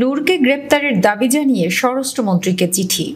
নূরকে গ্রেপ্তারের দাবি জানিয়ে স্বরাষ্ট্রমন্ত্রীকে চিঠি।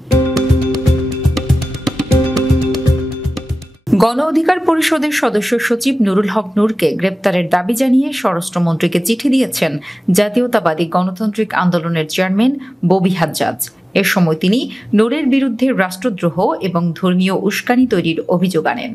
গণ অধিকার পরিষদের সদস্য সচিব নুরুল হক নূরকে গ্রেপ্তারের দাবি জানিয়ে স্বরাষ্ট্রমন্ত্রীকে চিঠি দিয়েছেন জাতীয়তাবাদী গণতান্ত্রিক আন্দোলনের চেয়ারম্যান ববি হাজ্জাজ। এ সময় তিনি নূরের বিরুদ্ধে রাষ্ট্রদ্রোহ এবং ধর্মীয় উস্কানি তৈরির অভিযোগ আনেন।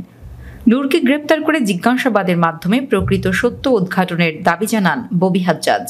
নূরকে গ্রেপ্তার করে জিজ্ঞাসাবাদের মাধ্যমে প্রকৃত সত্য উদ্ঘাটনের দাবি জানান ববি হাজ্জাজ।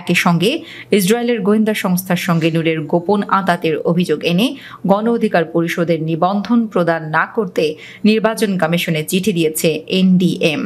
একই সঙ্গে ইসরায়েলের গোয়েন্দা সংস্থার সঙ্গে নূরের গোপন আদাতের অভিযোগ এনে গণ অধিকার পরিষদের নিবন্ধন প্রদান না করতে নির্বাচন কমিশনে চিঠি দিয়েছে এনডিএম।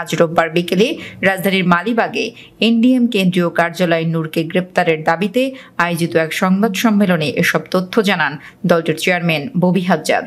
আজ রোববার বিকেলে রাজধানীর মালিবাগে এনডিএম কেন্দ্রীয় কার্যালয় নূরকে গ্রেপ্তারের দাবিতে আয়োজিত এক সংবাদ সম্মেলনে এসব তথ্য জানান দলটির চেয়ারম্যান ববি হাজ্জাজ।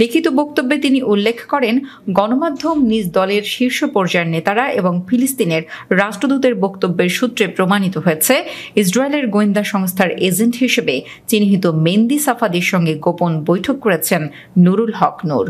লিখিত বক্তব্যে তিনি উল্লেখ করেন, গণমাধ্যম নিজ দলের শীর্ষ পর্যায়ের নেতারা এবং ফিলিস্তিনের রাষ্ট্রদূতের বক্তব্যের সূত্রে প্রমাণিত হয়েছে, ইসরায়েলের গোয়েন্দা সংস্থার এজেন্ট হিসেবে চিহ্নিত মেন্দি সাফাদির সঙ্গে গোপন বৈঠক করেছেন নুরুল হক নূর।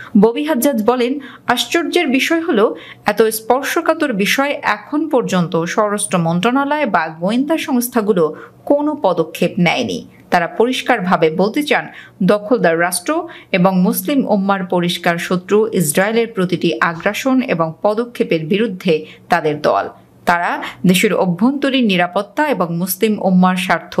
ববি হাজ্জাজ বলেন, আশ্চর্যের বিষয় হল, এত স্পর্শকাতর বিষয় এখন পর্যন্ত স্বরাষ্ট্র মন্ত্রণালয় বা গোয়েন্দা সংস্থাগুলো কোনো পদক্ষেপ নেয়নি। তারা পরিষ্কারভাবে বলতে চান, দখলদার রাষ্ট্র এবং মুসলিম উম্মার পরিষ্কার শত্রু ইসরায়েলের প্রতিটি আগ্রাসন এবং পদক্ষেপের বিরুদ্ধে তাদের দল। তারা দেশের অভ্যন্তরীণ নিরাপত্তা এবং মুসলিম ওম্মার স্বার্থ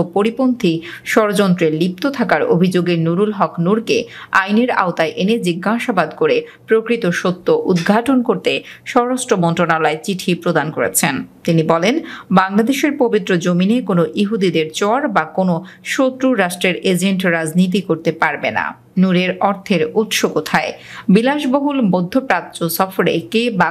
পরিপন্থী ষড়যন্ত্রে লিপ্ত থাকার অভিযোগে নুরুল হক নূরকে আইনের আওতায় এনে জিজ্ঞাসাবাদ করে প্রকৃত সত্য উদ্ঘাটন করতে স্বরাষ্ট্র মন্ত্রণালয় চিঠি প্রদান করেছেন। তিনি বলেন, বাংলাদেশের পবিত্র জমিনে কোনো ইহুদিদের চর বা কোনো শত্রু রাষ্ট্রের এজেন্ট রাজনীতি করতে পারবে না। নূরের অর্থের উৎস কোথায়? বিলাসবহুল মধ্যপ্রাচ্য সফরে কে বা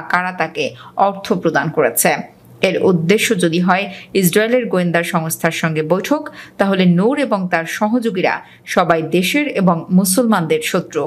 কারা তাকে অর্থ প্রদান করেছে? এর উদ্দেশ্য যদি হয় ইসরায়েলের গোয়েন্দা সংস্থার সঙ্গে বৈঠক, তাহলে নূর এবং তার সহযোগীরা সবাই দেশের এবং মুসলমানদের শত্রু।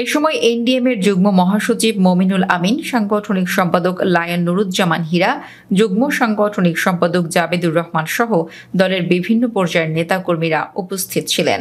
এ সময় এনডিএম এর যুগ্ম মহাসচিব মমিনুল আমিন, সাংগঠনিক সম্পাদক লায়ন নুরুজ্জামান হীরা, যুগ্ম সাংগঠনিক সম্পাদক জাবেদুর রহমান সহ দলের বিভিন্ন পর্যায়ের নেতাকর্মীরা উপস্থিত ছিলেন।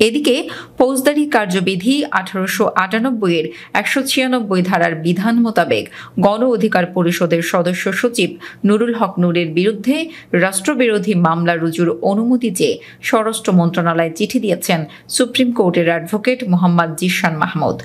এদিকে ফৌজদারি কার্যবিধি আঠারোশো আটানব্বই এর একশো ছিয়ানব্বই ধারার বিধান মোতাবেক গণ অধিকার পরিষদের সদস্য সচিব নুরুল হক নুরের বিরুদ্ধে রাষ্ট্রবিরোধী মামলা রুজুর অনুমতি চেয়ে স্বরাষ্ট্র মন্ত্রণালয়ে চিঠি দিয়েছেন সুপ্রিম কোর্টের অ্যাডভোকেট মোহাম্মদ জিশান মাহমুদ।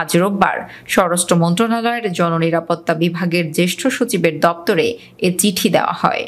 আজ রোববার স্বরাষ্ট্র মন্ত্রণালয়ের জননিরাপত্তা বিভাগের জ্যেষ্ঠ সচিবের দপ্তরে এ চিঠি দেওয়া হয়।